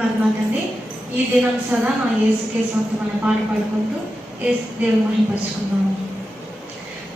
పరమాతండి ఈ దినం సదా నా యేసుకే సొంతమైన పాట పాడుకుంటూ యేసు దేవుని మహిమపరుచుకుందాము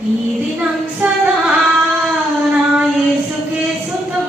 ఈ దినం సదా నా యేసుకే సొంతం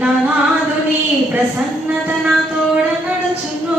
నా నాదుని ప్రసన్నత నా తోడ నడుచును.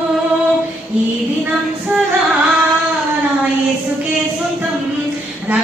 ఈ దినం సదా నా యేసుకే సొంతం నా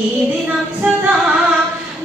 ఈ దినం సదా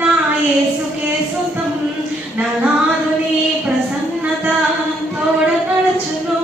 నా యేసుకే సుతం. నా నాదుని ప్రసన్నత తోడ నడుచును.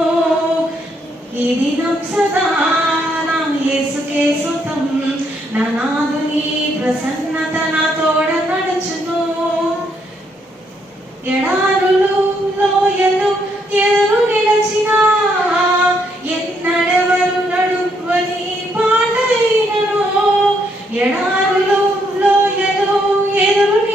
ఈ దినం సదా నా యేసుకే సుతం. నా నాదుని ప్రసన్నత నా తోడ నడుచును. ఎడా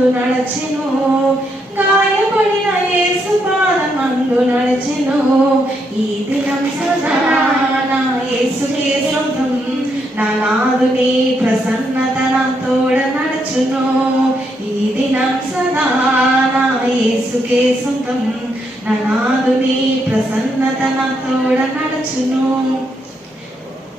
పాదమందు నడచెను. గాయపడిన యేసు పాదమందు నడచెను. ఈ దినం సదా యేసుకే సొంతం. నా నాదుని ప్రసన్నత నా తోడ నడచును. ఈ దినం సదా యేసుకే సొంతం. నా నాదుని ప్రసన్నత నా తోడ నడచును.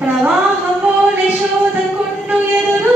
ప్రవాహమోని శోధకుండు ఎదురు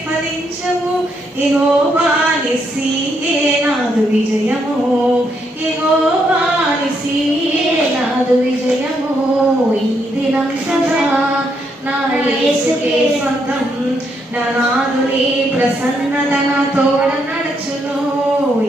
ఏవి ఫలించవు ఇగోవానిసి నాదు విజయము. ఇగోవానిసి నాదు విజయము. ఈ దినం సదా నా యేసుకే సొంతం నా నాదుని ప్రసన్నత నా తోడ నడుచును.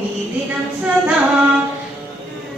ఈ దినం సదా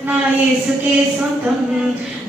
నా యేసుకే సొంతం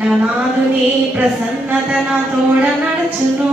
నా నాదుని ప్రసన్నత నా తోడ నడుచును.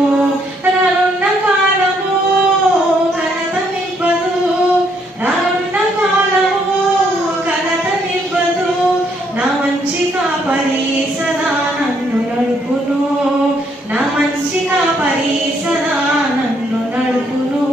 మంచి సదా నన్ను నడుపును.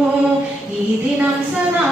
ఈ దినం సదా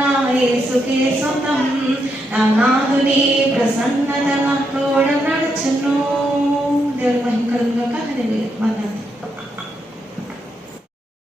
నా యేసుకే సొంతం. నా నాదుని ప్రసన్నత నా తోడ నడుచును. దేవుడు మహిమ కలుగుగాక హల్లెలూయా వందనాలు